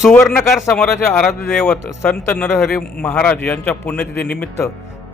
सुवर्णकार समाजाचे आराध्य दैवत संत नरहरी महाराज यांच्या पुण्यतिथीनिमित्त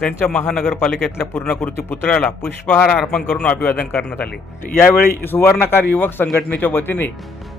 त्यांच्या महानगरपालिकेतल्या पूर्णकृती पुतळ्याला पुष्पहार अर्पण करून अभिवादन करण्यात आले. यावेळी सुवर्णकार युवक संघटनेच्या वतीने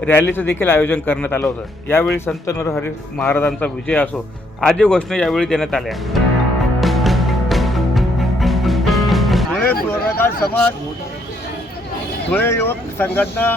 रॅलीचं देखील आयोजन करण्यात आलं होतं. यावेळी संत नरहरी महाराजांचा विजय असो आदी घोषणा यावेळी देण्यात आल्या. धुळे सुवर्णकार समाज धुळे युवक संघटना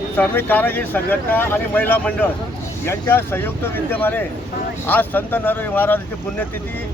श्रमिक कारागीर संघटना आणि महिला मंडळ यांच्या संयुक्त विद्यमाने आज संत नरवी महाराजांची पुण्यतिथी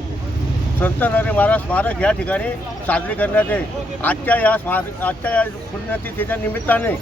संत नरवी महाराज स्मारक या ठिकाणी साजरी करण्यात येईल. आजच्या या स्मारक आजच्या या पुण्यतिथीच्या निमित्ताने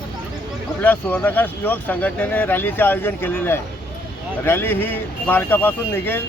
आपल्या सुवर्णकार युवक संघटनेने रॅलीचे आयोजन केलेले आहे. रॅली ही स्मारकापासून निघेल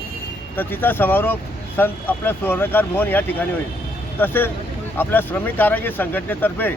तर तिचा समारोप संत आपल्या सुवर्णकार भवन या ठिकाणी होईल. तसेच आपल्या श्रमिक कारागीर संघटनेतर्फे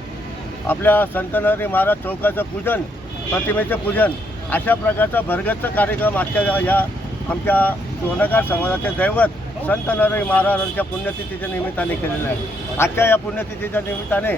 आपल्या संत नरहरी महाराज चौकाचं पूजन प्रतिमेचं पूजन अशा प्रकारचा भरगच्च कार्यक्रम आजच्या या- आमच्या सुवर्णकार समाजाचे दैवत संत नरहरी महाराजांच्या पुण्यतिथीच्या निमित्ताने केलेलं आहे. आजच्या या पुण्यतिथीच्या निमित्ताने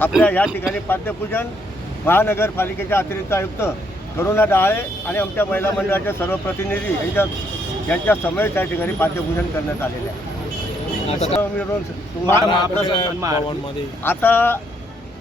आपल्या या ठिकाणी पाद्यपूजन महानगरपालिकेचे अतिरिक्त आयुक्त करुणा डाळे आणि आमच्या महिला मंडळाचे सर्व प्रतिनिधी यांच्या यांच्या समेत या ठिकाणी पाद्यपूजन करण्यात आलेले आहे. आता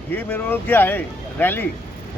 ही मिरवणूक जी आहे रॅली.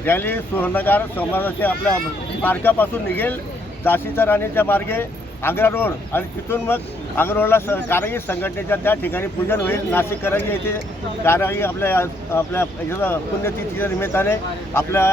रॅली सुवर्णकार समाजाच्या आपल्या मार्गापासून निघेल झाशीच्या राणीच्या मार्गे आग्रा रोड आणि तिथून मग आग्रा रोडला स कारागीर संघटनेच्या त्या ठिकाणी पूजन होईल. नाशिक करंजी येथे कारागीर आपल्या आपल्या याचं पुण्यतिथीच्या निमित्ताने आपल्या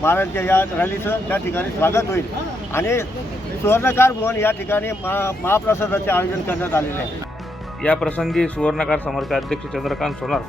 महाराजांच्या या रॅलीचं त्या ठिकाणी स्वागत होईल. आणि सुवर्णकार भवन या ठिकाणी महा महाप्रसादाचे आयोजन करण्यात आलेले आहे. या प्रसंगी सुवर्णकार समाजाचे अध्यक्ष चंद्रकांत सोनार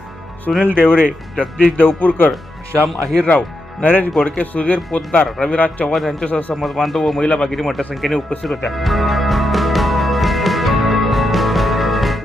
सुनील देवरे जगदीश देवपूरकर श्याम अहिरराव नरेश गोडके सुधीर पोतदार रविराज चव्हाण यांच्यासह समाज बांधव व महिला भागिनी मोठ्या संख्येने उपस्थित होत्या.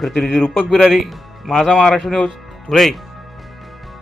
प्रतिनिधी रूपक बिरारी माझा महाराष्ट्र न्यूज धुळे.